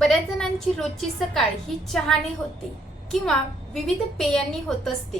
बऱ्याच जणांची रोजची सकाळ ही चहाने होते किंवा विविध पेयांनी होत असते.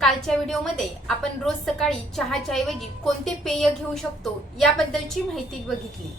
कालच्या व्हिडिओमध्ये आपण रोज सकाळी चहाच्या ऐवजी कोणते पेय घेऊ शकतो याबद्दलची माहिती बघितली.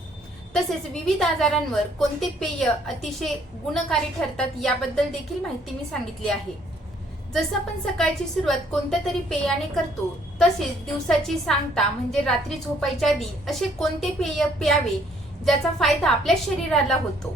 तसेच विविध आजारांवर कोणते पेय अतिशय गुणकारी ठरतात याबद्दल देखील माहिती मी सांगितली आहे. जसं आपण सकाळची सुरुवात कोणत्या तरी पेयाने करतो तसेच दिवसाची सांगता म्हणजे रात्री झोपायच्या आधी असे कोणते पेय प्यावे ज्याचा फायदा आपल्या शरीराला होतो.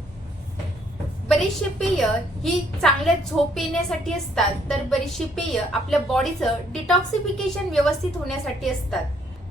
बरीचशी पेय ही चांगल्या झोप येण्यासाठी असतात तर बरीचशी पेय आपल्या बॉडीचं डिटॉक्सिफिकेशन व्यवस्थित होण्यासाठी असतात.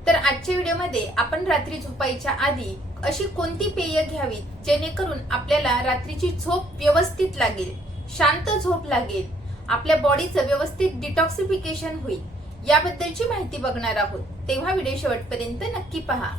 तर आजच्या व्हिडिओमध्ये आपण रात्री झोपायच्या आधी अशी कोणती पेय घ्यावीत जेणेकरून आपल्याला रात्रीची झोप व्यवस्थित लागेल शांत झोप लागेल आपल्या बॉडीचं व्यवस्थित डिटॉक्सिफिकेशन होईल याबद्दलची माहिती बघणार आहोत. तेव्हा व्हिडिओ शेवटपर्यंत नक्की पहा.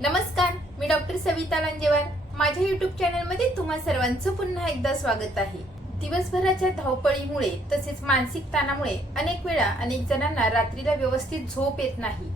नमस्कार मी डॉक्टर सविता लांजेवार. माझ्या युट्यूब चॅनलमध्ये तुम्हा सर्वांचं पुन्हा एकदा स्वागत आहे. दिवसभराच्या धावपळीमुळे तसेच मानसिक ताणामुळे अनेक वेळा अनेक जणांना रात्रीला व्यवस्थित झोप येत नाही.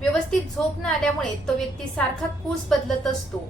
व्यवस्थित झोप न आल्यामुळे तो व्यक्ती सारखा कूस बदलत असतो.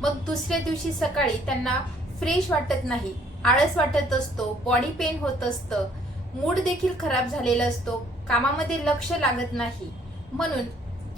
मग दुसऱ्या दिवशी सकाळी त्यांना फ्रेश वाटत नाही आळस वाटत असतो बॉडी पेन होत असतं. मूड देखील खराब झालेला असतो कामामध्ये लक्ष लागत नाही. म्हणून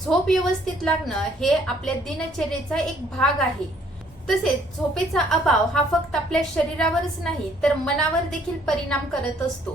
झोप व्यवस्थित लागणं हे आपल्या दिनचर्येचा एक भाग आहे. तसेच झोपेचा अभाव हा फक्त आपल्या शरीरावरच नाही तर मनावर देखील परिणाम करत असतो.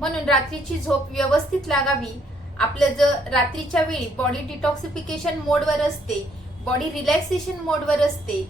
म्हणून रात्रीची झोप व्यवस्थित लागावी. आपलं जर रात्रीच्या वेळी बॉडी डिटॉक्सिफिकेशन मोडवर असते बॉडी रिलॅक्सेशन मोडवर असते.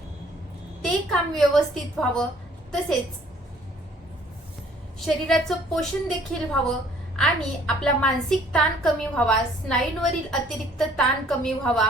ते काम व्यवस्थित व्हावं. तसेच शरीराचं पोषण देखील व्हावं आणि आपला मानसिक ताण कमी व्हावा स्नायूंवरील अतिरिक्त ताण कमी व्हावा.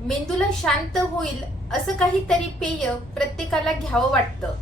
मेंदूला शांत होईल असं काहीतरी पेय प्रत्येकाला घ्यावं वाटतं.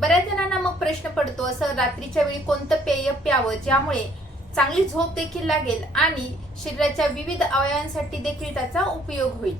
बऱ्याच जणांना मग प्रश्न पडतो असं रात्रीच्या वेळी कोणतं पेय प्यावं ज्यामुळे चांगली झोप देखील लागेल आणि शरीराच्या विविध अवयवांसाठी देखील त्याचा उपयोग होईल.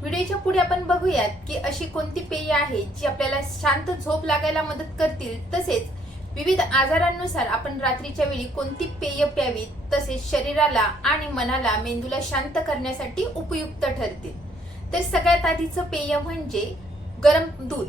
व्हिडिओच्या पुढे आपण बघूयात की अशी कोणती पेय आहे जी आपल्याला शांत झोप लागायला मदत करतील. तसेच विविध आजारांनुसार आपण रात्रीच्या वेळी कोणती पेय प्यावीत तसेच शरीराला आणि मनाला मेंदूला शांत करण्यासाठी उपयुक्त ठरतील. तर सगळ्यात आधीचं पेय म्हणजे गरम दूध.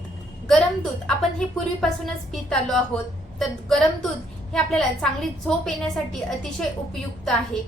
गरम दूध आपण हे पूर्वीपासूनच पित आलो आहोत. तर गरम दूध हे आपल्याला चांगली झोप येण्यासाठी अतिशय उपयुक्त आहे.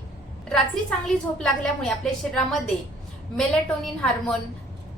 रात्री चांगली झोप लागल्यामुळे आपल्या शरीरामध्ये मेलेटोनिन हार्मोन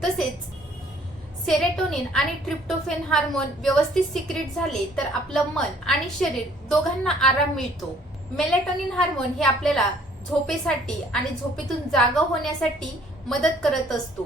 तसेच सेरेटोनिन आणि ट्रिप्टोफेन हार्मोन व्यवस्थित सिक्रेट झाले तर आपलं मन आणि शरीर दोघांना आराम मिळतो. मेलेटोनिन हार्मोन हे आपल्याला झोपेसाठी आणि झोपेतून जागा होण्यासाठी मदत करत असतो.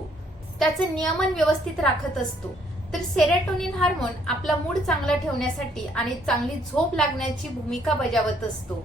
त्याचं नियमन व्यवस्थित राखत असतो. तर सेरेटोनिन हार्मोन आपला मूड चांगला ठेवण्यासाठी आणि चांगली झोप लागण्याची भूमिका बजावत असतो.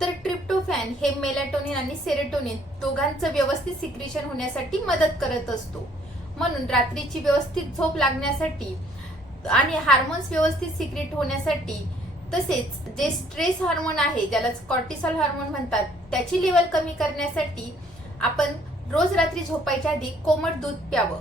तर ट्रिप्टोफॅन हे मेलाटोनिन आणि सेरेटोनिन दोघांचं व्यवस्थित सिक्रेशन होण्यासाठी मदत करत असतो. म्हणून रात्रीची व्यवस्थित झोप लागण्यासाठी आणि हार्मोन्स व्यवस्थित सिक्रेट होण्यासाठी तसेच जे स्ट्रेस हार्मोन आहे ज्याला कॉर्टिसॉल हार्मोन म्हणतात त्याची लेवल कमी करण्यासाठी आपण रोज रात्री झोपायच्या आधी कोमट दूध प्यावं.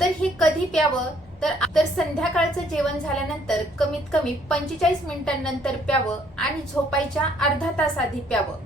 तर हे कधी प्यावं? तर तर संध्याकाळचं जेवण झाल्यानंतर कमीत कमी पंचेचाळीस मिनिटांनंतर प्यावं आणि झोपायच्या अर्धा तास आधी प्यावं.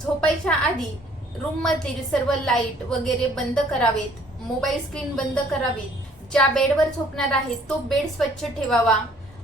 झोपायच्या आधी रूममधील सर्व लाइट वगैरे बंद करावेत मोबाईल स्क्रीन बंद करावीत. ज्या बेडवर झोपणार आहे तो बेड स्वच्छ ठेवावा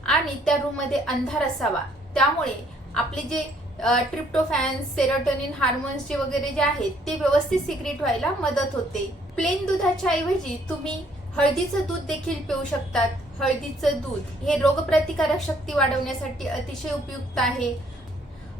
आणि त्या रूममध्ये अंधार असावा. त्यामुळे आपले जे ट्रिप्टोफॅन्स सेरोटोनिन हार्मोन्स जे वगैरे जे आहेत ते व्यवस्थित सिक्रेट व्हायला मदत होते. प्लेन दुधाच्या ऐवजी तुम्ही हळदीचं दूध देखील पिऊ शकतात. हळदीचं दूध हे रोगप्रतिकारक शक्ती वाढवण्यासाठी अतिशय उपयुक्त आहे.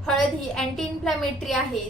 हळद ही अँटी इन्फ्लॅमेटरी आहे.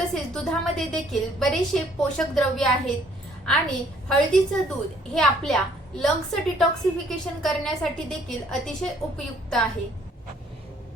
तसेच दुधामध्ये देखील बरेचसे पोषक द्रव्य आहेत. आणि हळदीचं दूध हे आपल्या लंग्स डिटॉक्सिफिकेशन करण्यासाठी देखील अतिशय उपयुक्त आहे.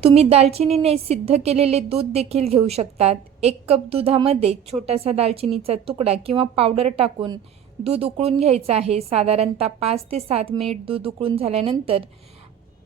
तुम्ही दालचिनीने सिद्ध केलेले दूध देखील घेऊ शकतात. एक कप दुधामध्ये छोटासा दालचिनीचा तुकडा किंवा पावडर टाकून दूध उकळून घ्यायचं आहे. साधारणतः पाच ते सात मिनिट दूध उकळून झाल्यानंतर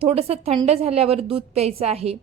थोडंसं थंड झाल्यावर दूध प्यायचं आहे.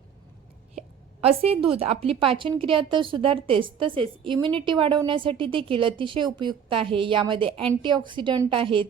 असे दूध आपली पाचनक्रिया तर सुधारतेच तसेच इम्युनिटी वाढवण्यासाठी देखील अतिशय उपयुक्त आहे. यामध्ये अँटीऑक्सिडंट आहेत.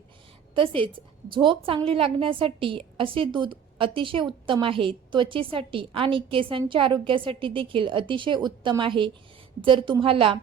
तसेच झोप चांगली लागण्यासाठी असे दूध अतिशय उत्तम आहे. त्वचेसाठी आणि केसांच्या आरोग्यासाठी देखील अतिशय उत्तम आहे. जर तुम्हाला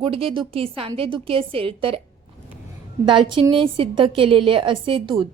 गुडघेदुखी सांधेदुखी असेल तर दालचिनी सिद्ध केलेले असे दूध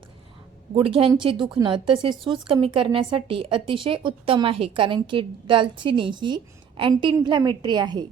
गुडघ्यांचे दुखणं तसेच सूज कमी करण्यासाठी अतिशय उत्तम आहे कारण की दालचिनी ही अँटी इन्फ्लॅमेटरी आहे.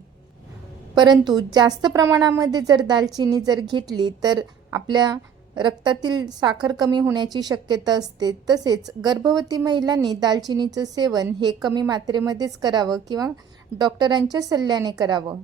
परंतु जास्त प्रमाणामध्ये जर दालचिनी जर घेतली तर आपल्या रक्तातील साखर कमी होण्याची शक्यता असते. तसेच गर्भवती महिलांनी दालचिनीचं सेवन हे कमी मात्रेमध्येच करावं किंवा डॉक्टरांच्या सल्ल्याने करावं.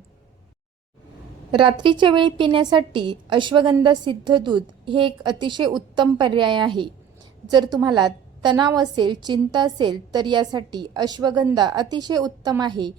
रात्रीच्या वेळी पिण्यासाठी अश्वगंधा सिद्ध दूध हे एक अतिशय उत्तम पर्याय आहे. जर तुम्हाला तणाव असेल चिंता असेल तर यासाठी अश्वगंधा अतिशय उत्तम आहे.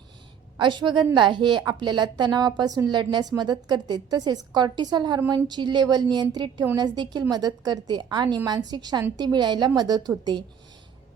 अश्वगंधा हे आपल्याला तणावापासून लढण्यास मदत करते. तसेच कॉर्टिसॉल हार्मोनची लेवल नियंत्रित ठेवण्यास देखील मदत करते आणि मानसिक शांती मिळायला मदत होते.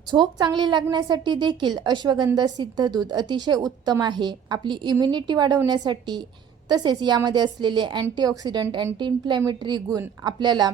झोप चांगली लागण्यासाठी देखील अश्वगंधा सिद्ध दूध अतिशय उत्तम आहे. आपली इम्युनिटी वाढवण्यासाठी तसेच यामध्ये असलेले अँटीऑक्सिडंट अँटी इन्फ्लॅमेटरी गुण आपल्याला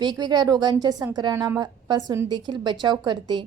वेगवेगळ्या रोगांच्या संक्रमणापासून देखील बचाव करते.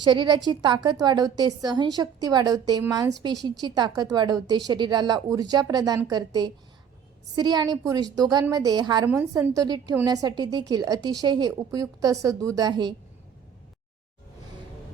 शरीराची ताकद वाढवते सहनशक्ती वाढवते मांसपेशीची ताकद वाढवते शरीराला ऊर्जा प्रदान करते. स्त्री आणि पुरुष दोघांमध्ये हार्मोन संतुलित ठेवण्यासाठी देखील अतिशय हे उपयुक्त असं दूध आहे.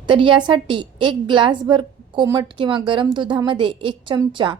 तर यासाठी एक ग्लासभर कोमट किंवा गरम दुधामध्ये एक चमचा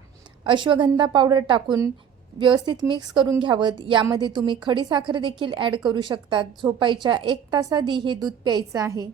अश्वगंधा पावडर टाकून व्यवस्थित मिक्स करून घ्यावं. यामध्ये तुम्ही खडी साखर देखील ॲड करू शकतात. झोपायच्या एक तासाआधी हे दूध प्यायचं आहे.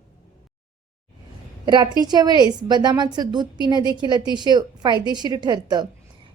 रात्रीच्या वेळेस बदामाचं दूध पिणं देखील अतिशय फायदेशीर ठरतं.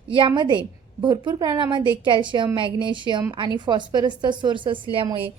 यामध्ये भरपूर प्रमाणामध्ये कॅल्शियम मॅग्नेशियम आणि फॉस्फरसचा सोर्स असल्यामुळे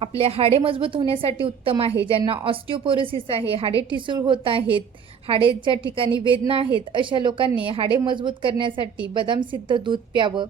आपले हाडे मजबूत होण्यासाठी उत्तम आहे. ज्यांना ऑस्टिओपोरोसिस आहे हाडे ठिसूळ होत आहेत हाडेच्या ठिकाणी वेदना आहेत अशा लोकांनी हाडे मजबूत करण्यासाठी बदामसिद्ध दूध प्यावं.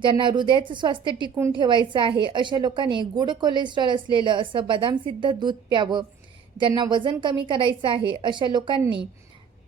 ज्यांना हृदयाचं स्वास्थ्य टिकून ठेवायचं आहे अशा लोकांनी गुड कोलेस्ट्रॉल असलेलं असं बदामसिद्ध दूध प्यावं. ज्यांना वजन कमी करायचं आहे अशा लोकांनी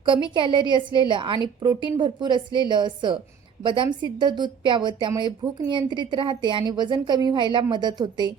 कमी कॅलरी असलेलं आणि प्रोटीन भरपूर असलेलं असं बदामसिद्ध दूध प्यावं त्यामुळे भूक नियंत्रित राहते आणि वजन कमी व्हायला मदत होते.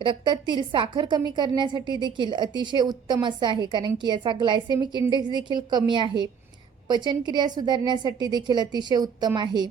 रक्तातील साखर कमी करण्यासाठी देखील अतिशय उत्तम असं आहे कारण की याचा ग्लायसेमिक इंडेक्स देखील कमी आहे. पचनक्रिया सुधारण्यासाठी देखील अतिशय उत्तम आहे.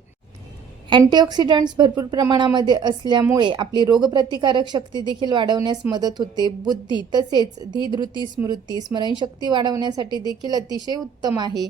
अँटीऑक्सिडंट्स भरपूर प्रमाणामध्ये असल्यामुळे आपली रोगप्रतिकारक शक्ती देखील वाढवण्यास मदत होते. बुद्धी तसेच धीधृती स्मृती स्मरणशक्ती वाढवण्यासाठी देखील अतिशय उत्तम आहे.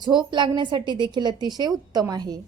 झोप लागण्यासाठी देखील अतिशय उत्तम आहे.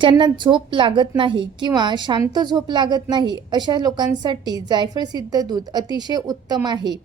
ज्यांना झोप लागत नाही किंवा शांत झोप लागत नाही अशा लोकांसाठी जायफळ सिद्ध दूध अतिशय उत्तम आहे.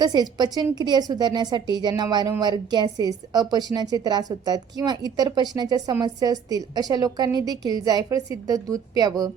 तसेच पचनक्रिया सुधारण्यासाठी ज्यांना वारंवार गॅसेस अपचनाचे त्रास होतात किंवा इतर पचनाच्या समस्या असतील अशा लोकांनी देखील जायफळ सिद्ध दूध प्यावं.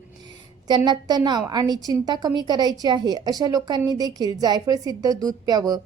ज्यांना तणाव आणि चिंता कमी करायची आहे अशा लोकांनी देखील जायफळ सिद्ध दूध प्यावं.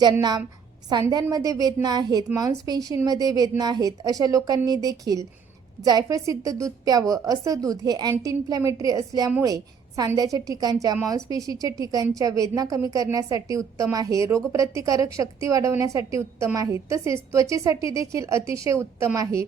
ज्यांना सांध्यांमध्ये वेदना आहेत मांसपेशींमध्ये वेदना आहेत अशा लोकांनी देखील जायफळ सिद्ध दूध प्यावं. असं दूध हे अँटी इन्फ्लॅमेटरी असल्यामुळे सांध्याच्या ठिकाणच्या मांसपेशीच्या ठिकाणच्या वेदना कमी करण्यासाठी उत्तम आहे. रोगप्रतिकारक शक्ती वाढवण्यासाठी उत्तम आहे. तसेच त्वचेसाठी देखील अतिशय उत्तम आहे.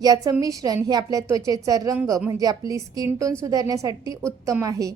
याचं मिश्रण हे आपल्या त्वचेचा रंग म्हणजे आपली स्किन टोन सुधारण्यासाठी उत्तम आहे.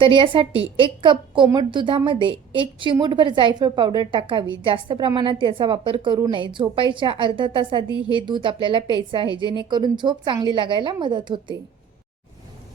तर यासाठी एक कप कोमट दुधामध्ये एक चिमूटभर जायफळ पावडर टाकावी. जास्त प्रमाणात याचा वापर करू नये. झोपायच्या अर्धा तास आधी हे दूध आपल्याला प्यायचं आहे. जेणेकरून झोप चांगली लागायला मदत होते.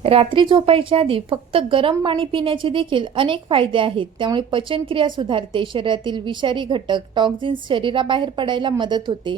रात्री झोपायच्या आधी फक्त गरम पाणी पिण्याचे देखील अनेक फायदे आहेत. त्यामुळे पचनक्रिया सुधारते. शरीरातील विषारी घटक टॉक्झिन्स शरीराबाहेर पडायला मदत होते.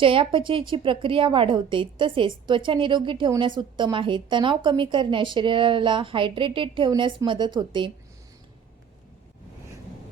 चयापचयची प्रक्रिया वाढवते. तसेच त्वचा निरोगी ठेवण्यास उत्तम आहे. तणाव कमी करण्यास शरीराला हायड्रेटेड ठेवण्यास मदत होते.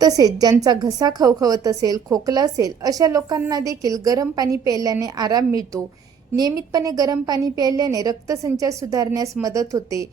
तसेच ज्यांचा घसा खवखवत असेल खोकला असेल अशा लोकांना देखील गरम पाणी प्यायल्याने आराम मिळतो. नियमितपणे गरम पाणी प्यायल्याने रक्तसंचार सुधारण्यास मदत होते.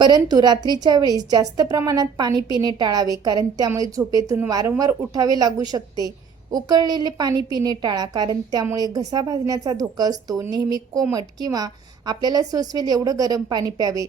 परंतु रात्रीच्या वेळेस जास्त प्रमाणात पाणी पिणे टाळावे कारण त्यामुळे झोपेतून वारंवार उठावे लागू शकते. उकळलेले पाणी पिणे टाळा कारण त्यामुळे घसा भाजण्याचा धोका असतो. नेहमी कोमट किंवा आपल्याला सोसवेल एवढं गरम पाणी प्यावे.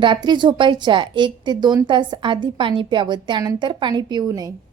रात्री झोपायच्या एक ते दोन तास आधी पाणी प्यावं त्यानंतर पाणी पिऊ नये.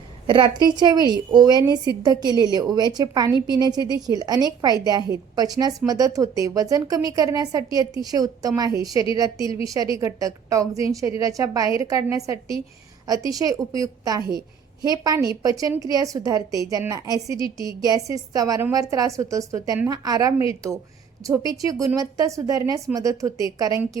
रात्रीच्या वेळी ओव्याने सिद्ध केलेले ओव्याचे पाणी पिण्याचे देखील अनेक फायदे आहेत. पचनास मदत होते. वजन कमी करण्यासाठी अतिशय उत्तम आहे. शरीरातील विषारी घटक टॉक्झिन शरीराच्या बाहेर काढण्यासाठी अतिशय उपयुक्त आहे. हे पाणी पचनक्रिया सुधारते. ज्यांना ॲसिडिटी गॅसेसचा वारंवार त्रास होत असतो त्यांना आराम मिळतो. झोपेची गुणवत्ता सुधारण्यास मदत होते. कारण की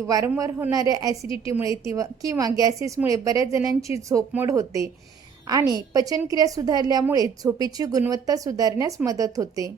वारंवार होणाऱ्या ॲसिडिटीमुळे किंवा किंवा गॅसेसमुळे बऱ्याच जणांची झोपमोड होते. आणि पचनक्रिया सुधारल्यामुळे झोपेची गुणवत्ता सुधारण्यास मदत होते.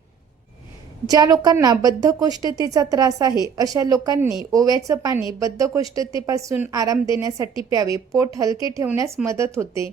ज्या लोकांना बद्धकोष्ठतेचा त्रास आहे अशा लोकांनी ओव्याचं पाणी बद्धकोष्ठतेपासून आराम देण्यासाठी प्यावे पोट हलके ठेवण्यास मदत होते.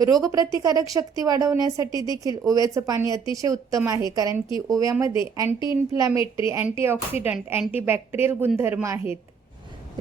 रोगप्रतिकारक शक्ती वाढवण्यासाठी देखील ओव्याचं पाणी अतिशय उत्तम आहे कारण की ओव्यामध्ये अँटी इन्फ्लॅमेटरी अँटीऑक्सिडंट अँटीबॅक्टेरियल गुणधर्म आहेत.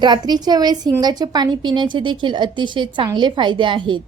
रात्रीच्या वेळेस हिंगाचे पाणी पिण्याचे देखील अतिशय चांगले फायदे आहेत.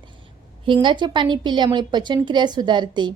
हिंगाचे पाणी पिल्यामुळे पचनक्रिया सुधारते.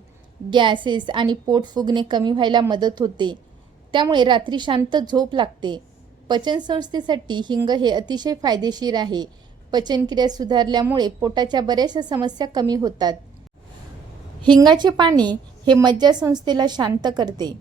गॅसेस आणि पोट फुगणे कमी व्हायला मदत होते. त्यामुळे रात्री शांत झोप लागते. पचनसंस्थेसाठी हिंग हे अतिशय फायदेशीर आहे. पचनक्रिया सुधारल्यामुळे पोटाच्या बऱ्याचशा समस्या कमी होतात. हिंगाचे पाणी हे मज्जासंस्थेला शांत करते.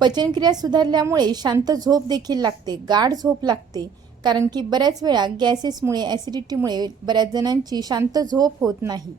पचनक्रिया सुधारल्यामुळे शांत झोप देखील लागते. गाढ झोप लागते. कारण की बऱ्याच वेळा गॅसेसमुळे ॲसिडिटीमुळे बऱ्याच जणांची शांत झोप होत नाही.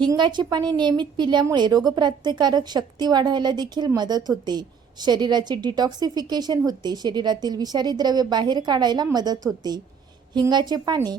हिंगाचे पाणी नियमित पिल्यामुळे रोगप्रतिकारक शक्ती वाढायला देखील मदत होते. शरीराचे डिटॉक्सिफिकेशन होते. शरीरातील विषारी द्रव्ये बाहेर काढायला मदत होते. हिंगाचे पाणी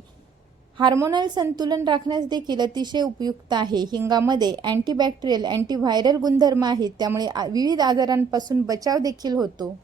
हार्मोनल संतुलन राखण्यास देखील अतिशय उपयुक्त आहे. हिंगामध्ये अँटीबॅक्टेरियल अँटीव्हायरल गुणधर्म आहेत. त्यामुळे आ- विविध आजारांपासून बचाव देखील होतो.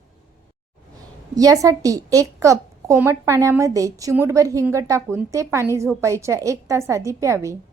यासाठी एक कप कोमट पाण्यामध्ये चिमूटभर हिंग टाकून ते पाणी झोपायच्या एक तास आधी प्यावे.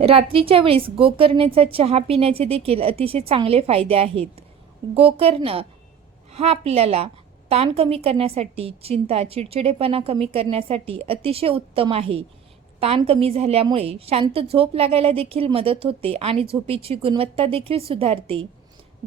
रात्रीच्या वेळेस गोकर्णचा चहा पिण्याचे देखील अतिशय चांगले फायदे आहेत. गोकर्ण हा आपल्याला ताण कमी करण्यासाठी चिंता चिडचिडेपणा कमी करण्यासाठी अतिशय उत्तम आहे. ताण कमी झाल्यामुळे शांत झोप लागायला देखील मदत होते आणि झोपेची गुणवत्ता देखील सुधारते.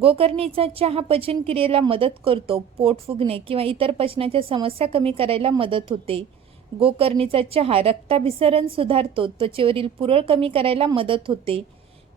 गोकर्णीचा चहा पचन क्रियेला मदत करतो पोट फुगणे किंवा इतर पचनाच्या समस्या कमी करायला मदत होते. गोकर्णीचा चहा रक्ताभिसरण सुधारतो त्वचेवरील पुरळ कमी करायला मदत होते.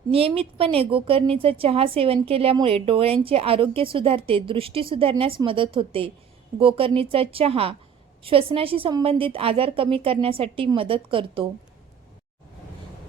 नियमितपणे गोकर्णीचा चहा सेवन केल्यामुळे डोळ्यांचे आरोग्य सुधारते दृष्टी सुधारण्यास मदत होते. गोकर्णीचा चहा श्वसनाशी संबंधित आजार कमी करण्यासाठी मदत करतो.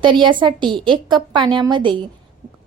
तर यासाठी एक कप पाण्यामध्ये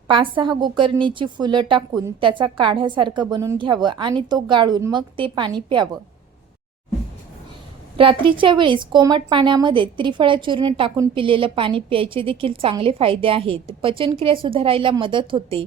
पाच सहा गोकर्णीची फुलं टाकून त्याचा काढ्यासारखं बनवून घ्यावं आणि तो गाळून मग ते पाणी प्यावं. रात्रीच्या वेळीस कोमट पाण्यामध्ये त्रिफळा चूर्ण टाकून पिलेलं पाणी प्यायचे देखील चांगले फायदे आहेत. पचनक्रिया सुधारायला मदत होते.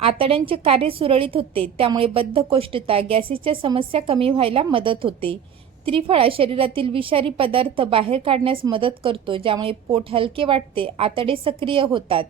आतड्यांचे कार्य सुरळीत होते. त्यामुळे बद्धकोष्ठता गॅसेसच्या समस्या कमी व्हायला मदत होते. त्रिफळा शरीरातील विषारी पदार्थ बाहेर काढण्यास मदत करतो ज्यामुळे पोट हलके वाटते आतडे सक्रिय होतात.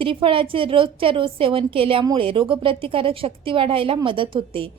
त्रिफळाचे रोजच्या रोज सेवन केल्यामुळे रोगप्रतिकारक शक्ती वाढायला मदत होते.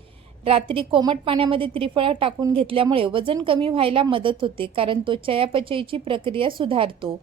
रात्री कोमट पाण्यामध्ये त्रिफळा टाकून घेतल्यामुळे वजन कमी व्हायला मदत होते कारण तो चयापचयीची प्रक्रिया सुधारतो.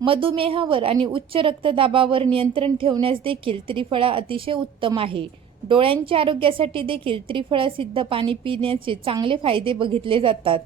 मधुमेहावर आणि उच्च रक्तदाबावर नियंत्रण ठेवण्यास देखील त्रिफळा अतिशय उत्तम आहे. डोळ्यांच्या आरोग्यासाठी देखील त्रिफळा सिद्ध पाणी पिण्याचे चांगले फायदे बघितले जातात.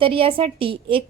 तर यासाठी एक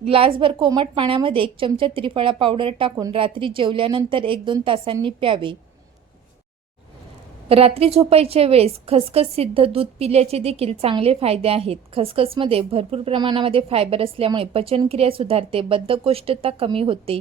ग्लासभर कोमट पाण्यामध्ये एक चमचा त्रिफळा पावडर टाकून रात्री जेवल्यानंतर एक दोन तासांनी प्यावे. रात्री झोपायच्या वेळेस खसखस सिद्ध दूध पिल्याचे देखील चांगले फायदे आहेत. खसखसमध्ये भरपूर प्रमाणामध्ये फायबर असल्यामुळे पचनक्रिया सुधारते बद्धकोष्ठता कमी होते.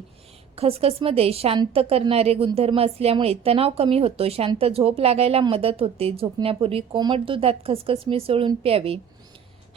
खसखसमध्ये शांत करणारे गुणधर्म असल्यामुळे तणाव कमी होतो शांत झोप लागायला मदत होते. झोपण्यापूर्वी कोमट दुधात खसखस मिसळून प्यावे.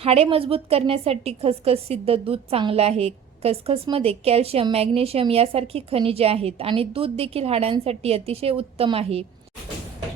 हाडे मजबूत करण्यासाठी खसखस सिद्ध दूध चांगलं आहे. खसखसमध्ये कॅल्शियम मॅग्नेशियम यासारखी खनिजे आहेत आणि दूध देखील हाडांसाठी अतिशय उत्तम आहे.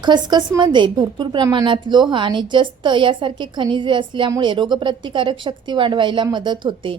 खसखसमध्ये भरपूर प्रमाणात लोह आणि जस्त यासारखे खनिजे असल्यामुळे रोगप्रतिकारक शक्ती वाढवायला मदत होते.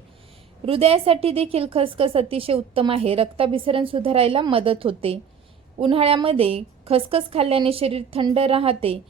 हृदयासाठी देखील खसखस अतिशय उत्तम आहे. रक्ताभिसरण सुधारायला मदत होते. उन्हाळ्यामध्ये खसखस खाल्ल्याने शरीर थंड राहते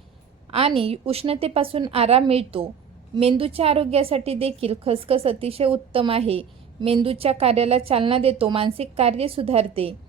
आणि उष्णतेपासून आराम मिळतो. मेंदूच्या आरोग्यासाठी देखील खसखस अतिशय उत्तम आहे. मेंदूच्या कार्याला चालना देतो. मानसिक कार्य सुधारते.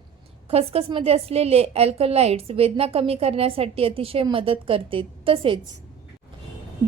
खसखसमध्ये असलेले अल्कलाइड्स वेदना कमी करण्यासाठी अतिशय मदत करते. तसेच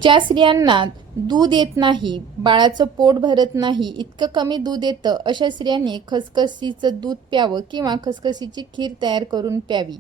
ज्या स्त्रियांना दूध येत नाही बाळाचं पोट भरत नाही इतकं कमी दूध येतं अशा स्त्रियांनी खसखसीचं दूध प्यावं किंवा खसखसीची खीर तयार करून प्यावी.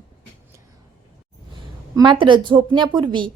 मात्र झोपण्यापूर्वी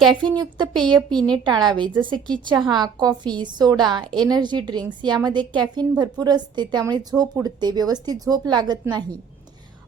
कॅफिनयुक्त पेय पिणे टाळावे. जसे की चहा कॉफी सोडा एनर्जी ड्रिंक्स यामध्ये कॅफिन भरपूर असते त्यामुळे झोप उडते व्यवस्थित झोप लागत नाही.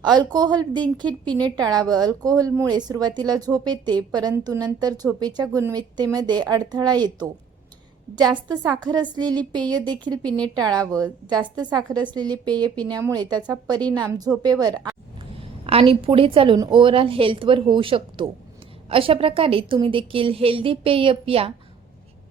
अल्कोहोल दिनखीट पिणे टाळावं. अल्कोहोलमुळे सुरुवातीला झोप येते परंतु नंतर झोपेच्या गुणवत्तेमध्ये अडथळा येतो. जास्त साखर असलेली पेय देखील पिणे टाळावं. जास्त साखर असलेली पेय पिण्यामुळे त्याचा परिणाम झोपेवर आणि पुढे चालून ओव्हरऑल हेल्थवर होऊ शकतो. अशा प्रकारे तुम्ही देखील हेल्दी पेय पिया.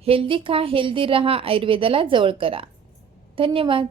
हेल्दी खा हेल्दी रहा आयुर्वेदाला जवळ करा. धन्यवाद.